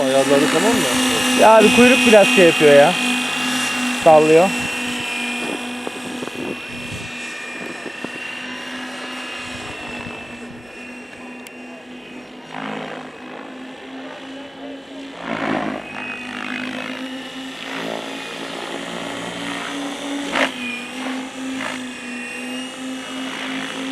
mı? Ayarları tamam mı? Ya abi kuyruk biraz şey yapıyor ya. Sallıyor.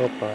Hoppa.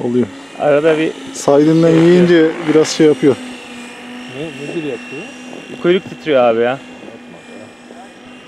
Oluyor. Arada bir Saydinden Şey yiyince biraz şey yapıyor. Ne, nedir yapıyor? kuyruk titriyor abi ya.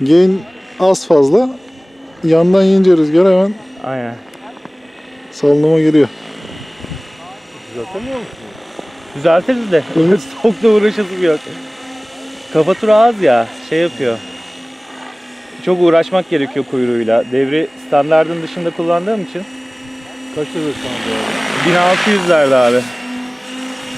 Gain az fazla. Yandan yiyince rüzgar hemen Aynen. salınıma giriyor. Düzeltemiyor musun? Düzeltiriz de. Evet. Çok da uğraşasım yok. Kafa turu az ya. Şey yapıyor. Çok uğraşmak gerekiyor kuyruğuyla. Devri standardın dışında kullandığım için. Kaç devir abi? 1600'lerde abi.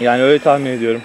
Yani öyle tahmin ediyorum.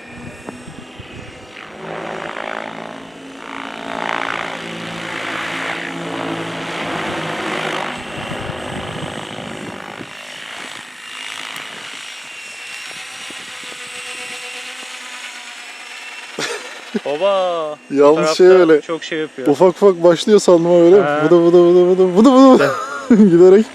Baba. Yalnız şey öyle. Çok şey yapıyor. Ufak ufak başlıyor salınıma öyle. Ha. Vıdı vıdı vıdı vıdı vıdı vıdı giderek.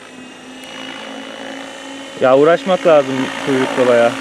Ya uğraşmak lazım kuyrukla baya.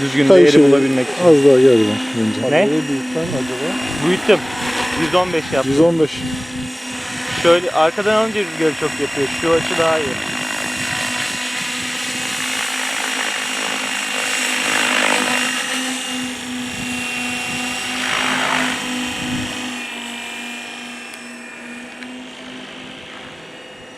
Düzgün Tabii değeri şey, bulabilmek için. Az daha geldi ben bence. Ne? Büyütsen acaba? Büyüttüm. 115 yaptım. 115. Şöyle arkadan alınca rüzgarı çok yapıyor. Şu açı daha iyi.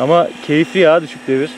Ama keyifli ya düşük devir.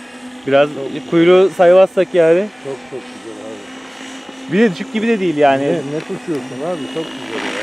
Biraz kuyruğu saymazsak yani. Çok çok güzel abi. Bir de düşük gibi de değil yani. Ne, ne tutuyorsun abi? Çok güzel ya.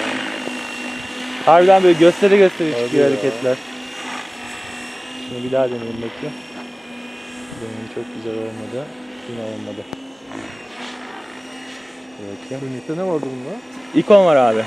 Harbiden böyle göstere göstere Hadi çıkıyor ya. hareketler. Şimdi bir daha deneyelim bekle. Benim çok güzel olmadı. Yine olmadı. Bakayım. Ünite ne vardı bunda? İkon var abi.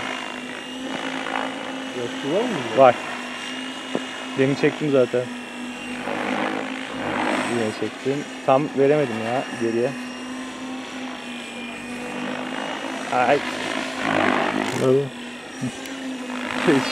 Yaşlı var mı? bunda? Var. Demin çektim zaten. Yine çektim. Tam veremedim ya geriye. Ay.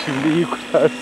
Şimdi iyi kurtardı.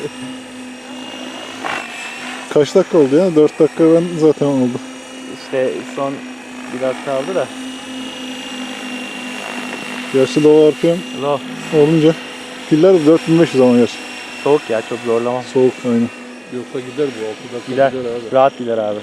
Kaç dakika oldu ya? 4 dakika ben zaten oldu. İşte son biraz kaldı da. Gerçi low RPM Low. olunca piller de 4500 ama gerçi. Soğuk ya çok zorlamam. Soğuk aynen. Yoksa gider bu 6 dakika Gider. gider, abi. Rahat gider abi.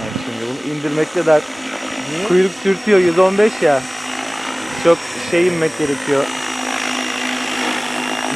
Yani indirmekte dert. Kuyruk sürtüyor 115 ya. Çok şey inmek gerekiyor.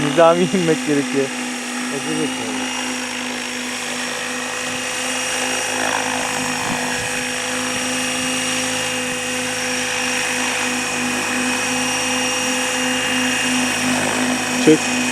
Nizami inmek gerekiyor. Acele. Çek.